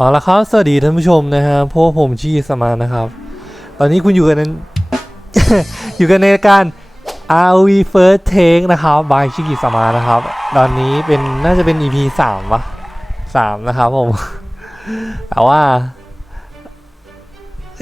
เอาละครับ สวัสดีท่านผู้ชมนะฮะพวกผมชื่อสมานนะครับ ตอนนี้คุณอยู่กันนั้นอยู่กันในรายการ RV First Take นะครับ บายชิกิสมานะครับ ตอนนี้เป็นน่าจะเป็น EP สามปะสามนะครับผม แต่ว่า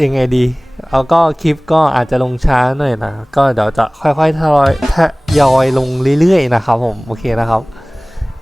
ยังไงดีแล้วก็คลิปก็อาจจะลงช้าหน่อยนะ ก็เดี๋ยวจะค่อยๆทยอยทยอยลงเรื่อยๆนะครับผม โอเคนะครับ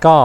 ก็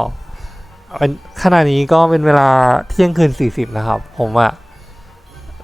เป็นขณะนี้ก็เป็นเวลาเที่ยงคืน 40 นะครับ ผมอะ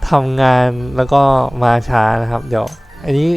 ทำงานแล้วก็มาช้านะครับ เดี๋ยว อันนี้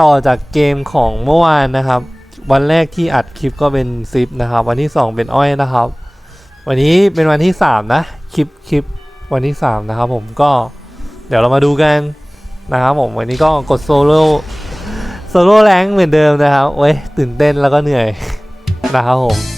ต่อจากเกมของเมื่อวานนะครับ วันแรกที่อัดคลิปก็เป็นซิปนะครับ วันที่ 2 เป็นอ้อยนะครับ วันนี้เป็นวันที่ 3 นะ คลิปคลิปวันที่ 3 นะครับ ผมก็เดี๋ยวเรามาดูกันนะครับผมวันนี้ก็กดโซโล่โซโล่แรงเหมือนเดิมนะครับโอ้ยตื่นเต้นแล้วก็เหนื่อยนะครับผม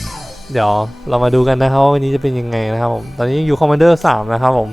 เดี๋ยวเรามาดูกันนะครับว่าวันนี้จะเป็นยังไงนะครับผมตอนนี้อยู่คอมมานเดอร์สามนะครับผม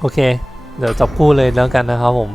โอเค เดี๋ยวจับคู่เลยแล้วกันนะครับผม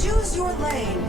Choose your lane.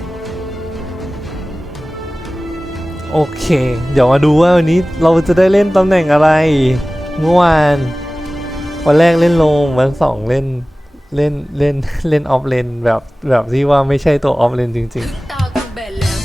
โอเค เดี๋ยวมาดูว่าวันนี้เราจะได้เล่นตำแหน่งอะไร เมื่อวาน วันแรกเล่นโลมวันสองเล่น เล่นเล่นเล่นออฟเลนแบบแบบที่ว่าไม่ใช่ตัวออฟเลนจริงถึงตาคุณแบนแล้ว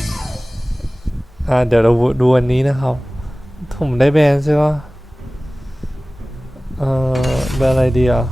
ๆอ่าเดี๋ยวเราดูวันนี้นะครับผมได้แบนใช่ปะเอ่อแบรนด์อะไรดีอะ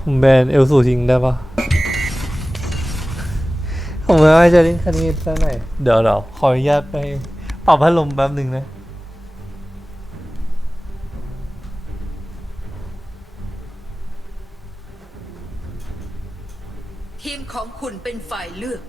ผมแบนเอลสูทิงได้ปะผมไม่ว่าจะเล่นคันนี้สักหน่อยเดี๋ยวเดี๋ยวขออนุญาตไปปรับพัดลมแป๊บหนึ่งนะ เป็นฝ่ายเลือก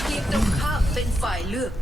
ทีมตรงข้ามเป็นฝ่ายเลือก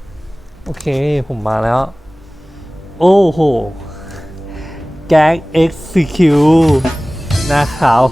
โอเค ผมมาแล้ว โอ้โห แก๊ก execute นะครับ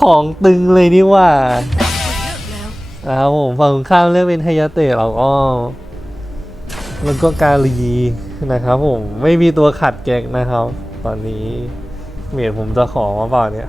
ของตึงเลยนี่ว่าคุณเลือกแล้ว นะครับผมฝั่งตรงข้ามเลือกเป็นไฮยาเตะเราก็แล้วก็กาลีนะครับผมไม่มีตัวขัดแก๊กนะครับ ตอนนี้เมียผมจะขอมาเปล่าเนี่ย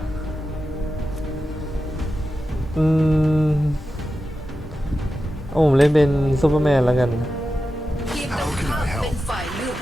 อืมเอาผมเล่นเป็นซูเปอร์แมนแล้วกัน ทีมตรงข้ามเป็นฝ่ายเลือก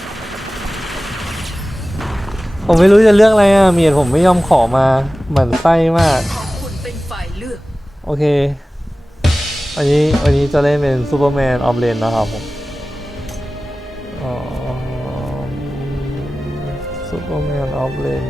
ผมไม่รู้จะเลือกอะไรอะเมียผมไม่ยอมขอมาหมั่นไส้มาก ของคุณเป็นฝ่ายเลือก โอเค วันนี้วันนี้จะเล่นเป็นซูเปอร์แมนออฟเลนนะครับผมซูเปอร์แมนออฟเลน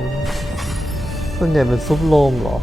ส่วนใหญ่เป็นซุปโลมเหรอ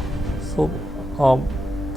ซุปออฟ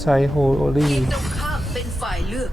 ใช้โฮลี่ทีมตรงข้ามเป็นฝ่ายเลือก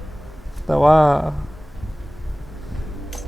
แต่ว่า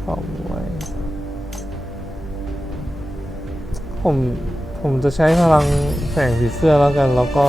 เอาไว้ผมผมจะใช้พลังแสงสีเสื้อแล้วกันแล้วก็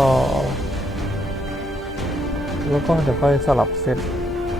แล้วก็เดี๋ยวค่อยสลับเซต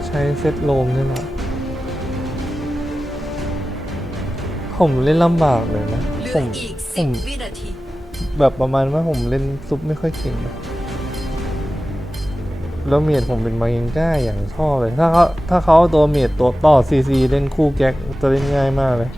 ใช้เซตโลมนี่แหละผมเล่นลำบากเลยนะเหลืผอมอีกผสิบมวินาทีแบบประมาณว่าผมเล่นซุปไม่ค่อยเก่งนะ แล้วเมียดผมเป็นมาเองก้าอย่างชอบเลย ถ้าเขาถ้าเขาตัวเมียดตัวต่อซีซีเล่นคู่แก๊กจะเล่นง่ายมากเลย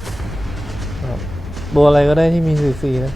ตัวอะไรก็ได้ที่มีซีซีนะ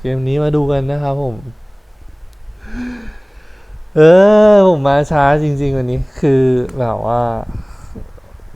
เกมนี้มาดูกันนะครับผม เออ ผมมาช้าจริง ๆ วันนี้คือแบบว่า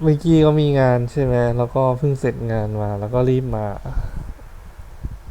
เมื่อกี้ก็มีงานใช่ไหมแล้วก็เพิ่งเสร็จงานมา แล้วก็รีบมา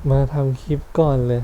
มาทำคลิปก่อนเลย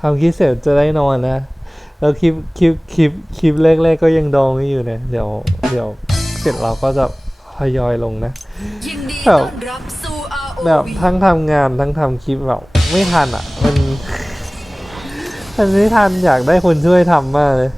ทำคลิปเสร็จจะได้นอนนะ แล้วคลิปคลิปคลิปคลิปแรกๆก็ยังดองอยู่นะเดี๋ยวเดี๋ยวเสร็จเราก็จะทยอยลงนะยินดีแบบต้อนรับสู่ ROV แบบทั้งทำงานทั้งทำคลิปแบบไม่ทันอะ มันมันไม่ทันอยากได้คนช่วยทำมากเลย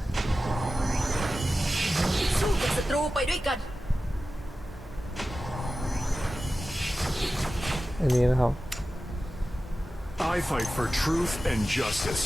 fight for truth and justice.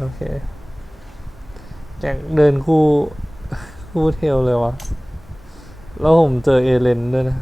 โอเคแกงเดินคู่ คู่เทลเลยวะแล้วผมเจอเอเลนด้วยนะ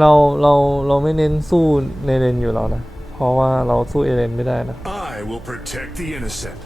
เราเราเราไม่เน้นสู้ในเลนอยู่แล้วนะ เพราะว่าเราสู้เอเลนไม่ได้นะ I will protect the innocent.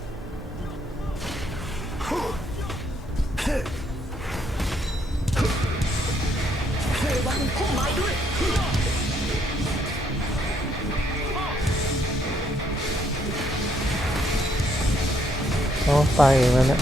เอาตายเองแล้วเนี่ย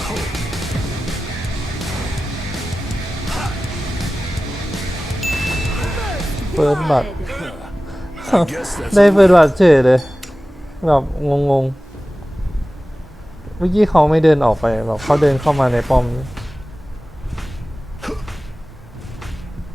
เปิดบัตร I guess that's ได้เปิดบัตรเฉยเลยแบบงงๆเมื่อกี้เขาไม่เดินออกไปแบบเขาเดินเข้ามาในป้อม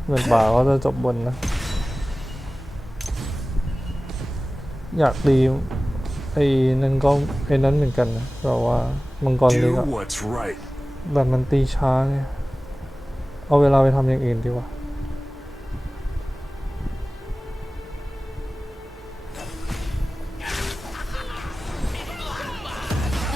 เหมือนป่าเขาจะจบบนนะ อยากรี ไอ้นั่นก็ไอ้นั้นเหมือนกันนะแบบว่ามังกรเล็ก do อะ what's right. แบบมันตีช้าเนี่ย เอาเวลาไปทำอย่างอื่นดีกว่า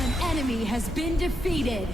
An enemy has been defeated.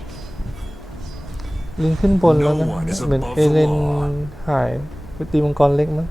ลิงขึ้นบนแล้วนะ No one is เหมือน above เอเลน the law หายไปตีมังกรเล็กมั้ง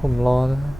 ผมรอนะป้อ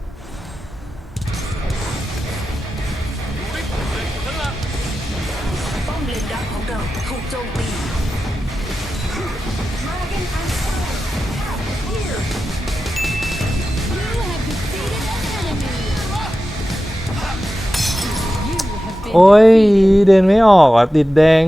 อ้ย defeated. เดินไม่ออกอะ ติดแดง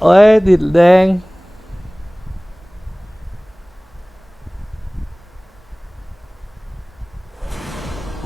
โอ้ย ติดแดง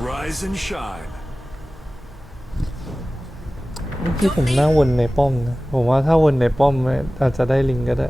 Rise and shine. เมื่อกี้ผมนั่งวนในป้อมนะ ผมว่าถ้าวนในป้อมอาจจะได้ลิงก็ได้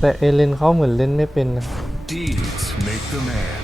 แต่เอเลนเขาเหมือนเล่นไม่เป็นนะ Deeds make the man.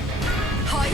ถอย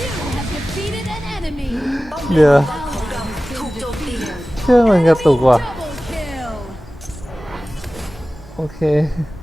You have defeated an enemy. ป้อมเดี๋ยวของเราถูกโจมตีเชื่อมันกระตุกว่ะ Double kill. โอเคป้อม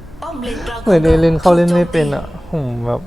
เลนกลางขงเหมือนเอเลนเขาเล่นไม่ถูกโจเป็นอะผมแบบ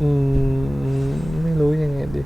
อืม ไม่รู้ยังไงดี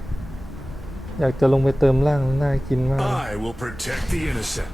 อยากจะลงไปเติมร่างน่ากินมาก I will protect the innocent.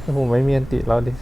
แต่ผมไม่มีอันติแล้วดิ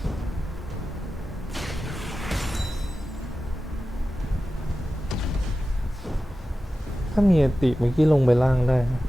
ถ้ามีอันติเมื่อกี้ลงไปล่างได้นะ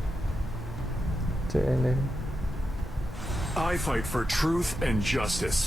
เจอเลย I fight for truth and justice.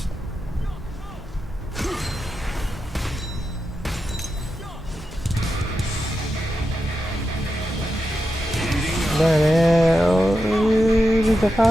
ได้แล้วเอ้ยนี่จะฆ่า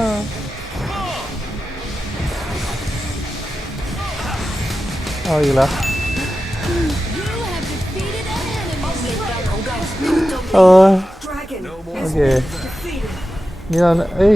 เอาอีกแล้ว You have defeated an ป้อม enemy. เลนกลางของเราถูกโจมเอตีอ Dragon โอเคนี่เราเอ้ย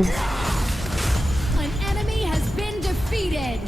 An enemy has been defeated.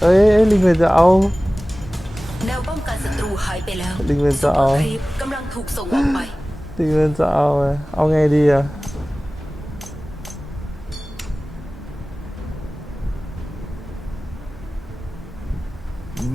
เอ้ยเอ้ยลิงเลยจะเอาแนวป้องกันศัตรูหายไปแล้วลิงเลยจะเอาครีปกำลังถูกส่งออกไป ลิงเลยจะเอาไงเอาไงดีอะ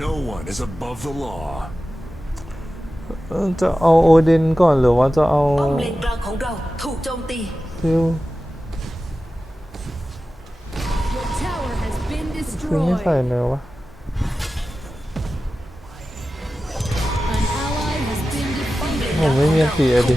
No one is above the law. เอ้ยจะเอาโอเดนก่อนหรือว่าจะเอาป้อมเลนกลางของเราถูกโจมตีฟิว Your tower has been ฟิวไม่ใส่ destroyed. เนื้อวะ ผมไม่มีอันติอะดิ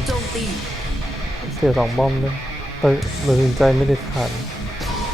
เสียสองบอมด้วยต่ตัดสินใจไม่ได้ขาด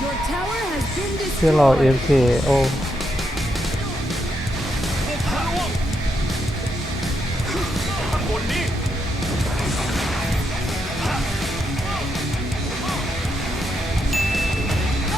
Your tower has been เชื่อรอ destroyed. AFK โอ้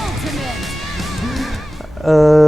Ultimate. เออเออ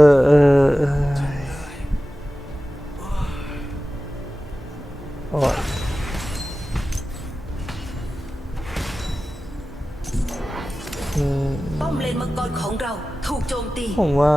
ผมว่า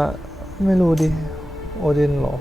ไม่รู้ดิ โอเดนเหรอ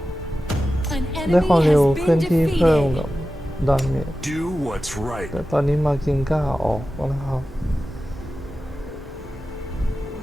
An ได้ enemy ความเร็ว has เคลื่อน been ที่เพิ่ม defeated. กับดาเมจ Do what's right. แต่ตอนนี้มากิงก้าออกแล้วนะครับ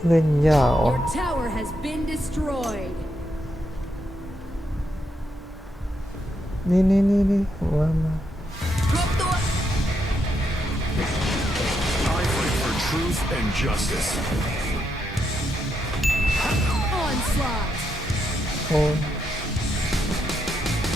เล่นยากออก Your tower has been destroyed. นี่นี่นี่นี่มามารวมตัว and justice. โอ้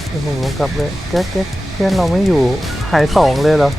เดี๋ยวผมลงกลับเลย แก๊กแก๊กเพื่อนเราไม่อยู่ หายสองเลยเหรอ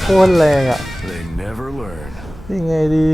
โคตรแรงอะ They never learn. ยังไงดี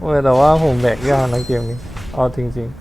โอ้ยแต่ว่าผมแบกยากนะเกมนี้เอาจริงๆ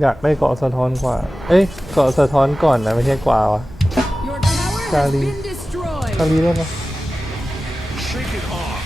อยากได้เกาะสะท้อนกว่า เอ้ยเกาะสะท้อนก่อนนะไม่ใช่กว่าวะ Your tower has Kali. been destroyed. กาลีได้ปะ Shake it off.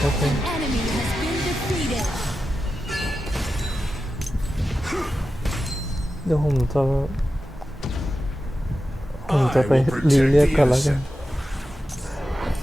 โอเค ดี๋ยวผมจะผมจะไปรีเรียกกันแล้วกัน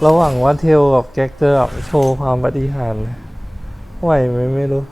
ระหว่างว่าเทลกับแก๊กจะแบบโชว์ความปฏิหารย์นะไหวไหมไม่รู้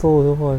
สู้ๆทุกคน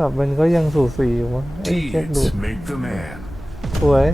แบบมันก็ยังสูสีอยู่มั้งไอ้ยแก๊กดู Deeds make the man. สวย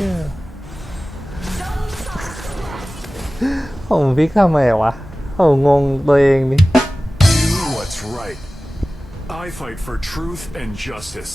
เหี้ยผมพิกทำไมวะผมงงตัวเองดิ Do what's right. I fight for truth and justice.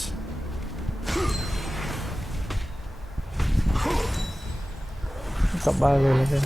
กลับบ้านเลยแล้วกัน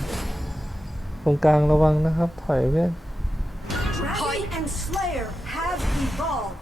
ตรงกลางระวังนะครับ ถอยเพื่อน Dragon and Slayer have evolved.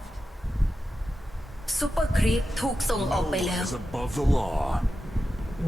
ซูเปอร์ครีปถูกส่งออกไปแล้ว Is above the law.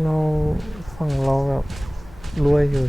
เราฝั่งเราแบบรวยอยู่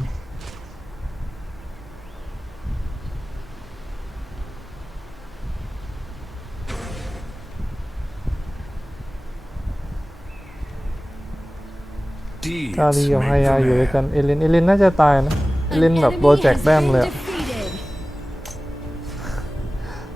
Deeds กาลีกับ make ไฮยา the อยู่ด้วยกั man. นเอเลน เอเลนน่าจะตายนะ เอ An เลนแบบ enemy โปรเจก has ต์แต้ม been เลยอะ defeated.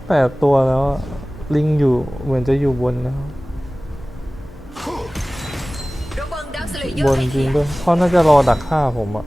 แปดตัวแล้วอะลิงอยู่เหมือนจะอยู่บนนะครับ บนร์ให้จริทีงด้วยเขาน่าจะรอดักฆ่าผมอะ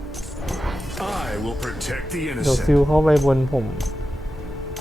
I will protect the เดี๋ยว innocent. ซิลเข้าไปบนผม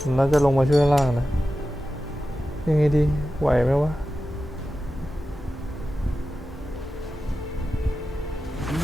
ผมน่าจะลงมาช่วยล่างนะ ยังไงดี ไหวไหมวะ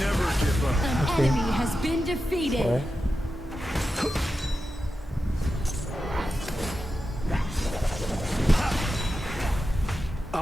Never give up. An enemy has been ไหว defeated.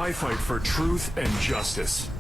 I fight for truth and justice.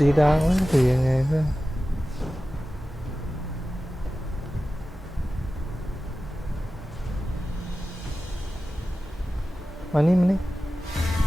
ดีดังไหมหรือยังไงเพื่อนมานี่มานี่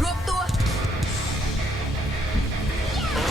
รวบตัว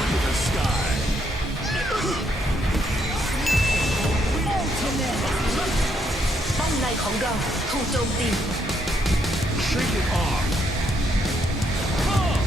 Onto the sky. ป้อมในของเราถูกโจมตี Shake it off.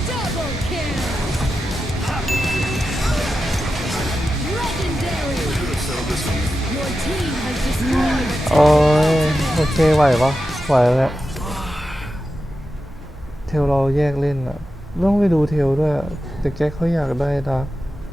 Double kill. โอ้ยโอเคไหวปะไหวแล้วเทลเราแยกเล่นอะต้องไปดูเทลด้วยอะแต่แกเขาอยากได้ดาร์ก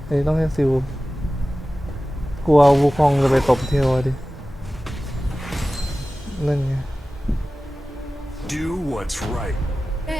อันนี้ต้องให้ซิลกลัววูคองจะไปตบเทลอะดินั่นไง Do what's right.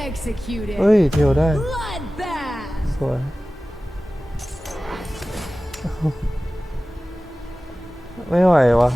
executed. เฮ้ย เทลได้ Bloodbath. สวย ไม่ไหววะ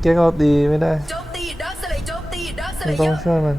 แกก็ดีไม่ได้โจมตีดักสเลโจมตีดักสเลมันเยต้องอร์ช่วยมัน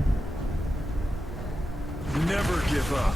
Never give up.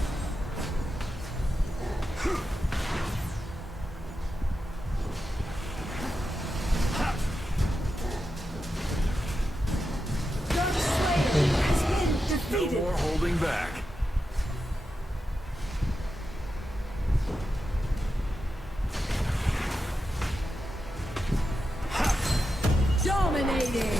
Dark Slayer has been No defeated. more holding back.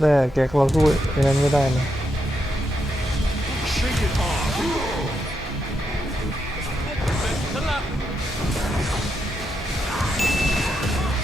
แต่แกเราสู้ไอ้นั้นไม่ได้นะ Shake it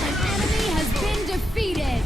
An enemy has been defeated.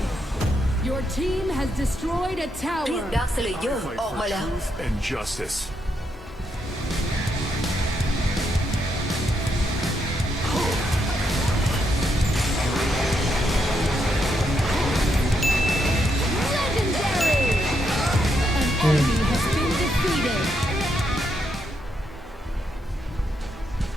Your team has destroyed a เรียก tower. ดาร์คสเลเยอร์ Fight ออก for มาแล้ว truth and justice.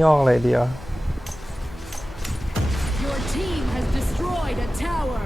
อันนี้ออกอะไรดีอ่ะ Your team has destroyed a tower.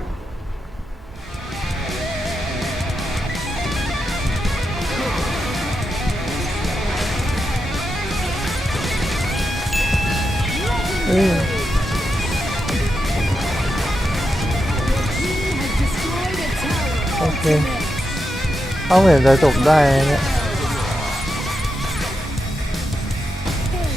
เอ้ย Your team has destroyed a tower. Okay. เขาเหมือนจะจบได้นะเนี่ย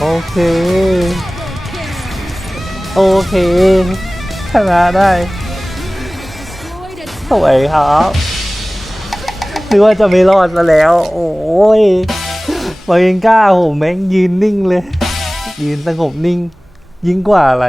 โอเค โอเคชนะได้สวยครับนึกว่าจะไม่รอดซะแล้ว โอ้ยมาเองก้าโหแม่งยืนนิ่งเลย ยืนสงบนิ่ง ยิ่งกว่าอะไร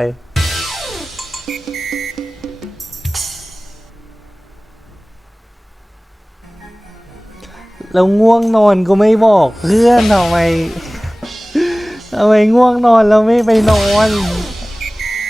แล้วง่วงนอนก็ไม่บอกเพื่อนทำไม ทำไมง่วงนอนแล้วไม่ไปนอน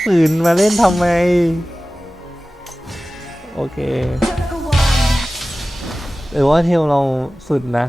ตื่นมาเล่นทำไม โอเคจักรวาลหรือว่าเทลเราสุดนะ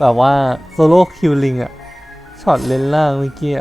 แบบว่าโซโล่คิวลิงอะช็อตเลนล่างเมื่อกี้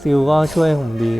ซิลก็ช่วยผมดี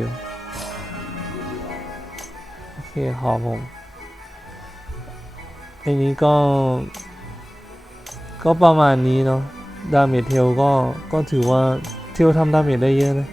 โอเคขอผมอันนี้ก็ ก็ประมาณนี้เนาะ ดาเมจเทลก็ก็ถือว่าเทลทำดาเมจได้เยอะนะ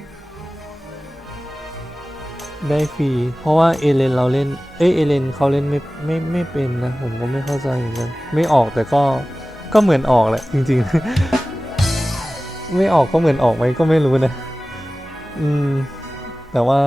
ได้ฟรี เพราะว่าเอเลนเราเล่น เอยเอเลนเขาเล่นไม่ไม่ไม่เป็นนะ ผมก็ไม่เข้าใจเหมือนกัน ไม่ออกแต่ก็ก็เหมือนออกแหละจริง ๆ ไม่ออกก็เหมือนออกไหมก็ไม่รู้นะ อืม แต่ว่า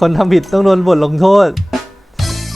คนทำผิดต้องโดนบทลงโทษ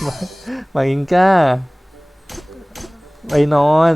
มามาอิงก้า ไปนอน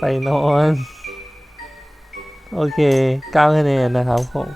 ไปนอน โอเค9คะแนนนะครับผม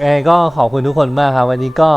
ยังไงก็ขอบคุณทุกคนมากครับ วันนี้ก็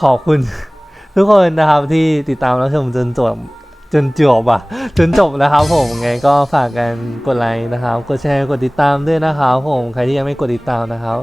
ขอบคุณ ทุกคนนะครับที่ติดตามรับชมจนจบจนจบอะ จนจบนะครับผมไงก็ฝากกันกดไลค์นะครับ กดแชร์กดติดตามด้วยนะครับผมใครที่ยังไม่กดติดตามนะครับ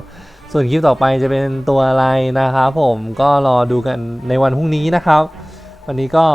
ส่วนคลิปต่อไปจะเป็นตัวอะไรนะครับผมก็รอดูกันในวันพรุ่งนี้นะครับ วันนี้ก็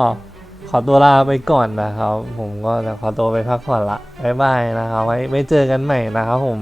ขอตัวลาไปก่อนนะครับ ผมก็จะขอตัวไปพักผ่อนละบ๊ายบายนะครับ ไว้ไว้เจอกันใหม่นะครับผม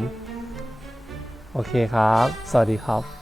โอเคครับ สวัสดีครับ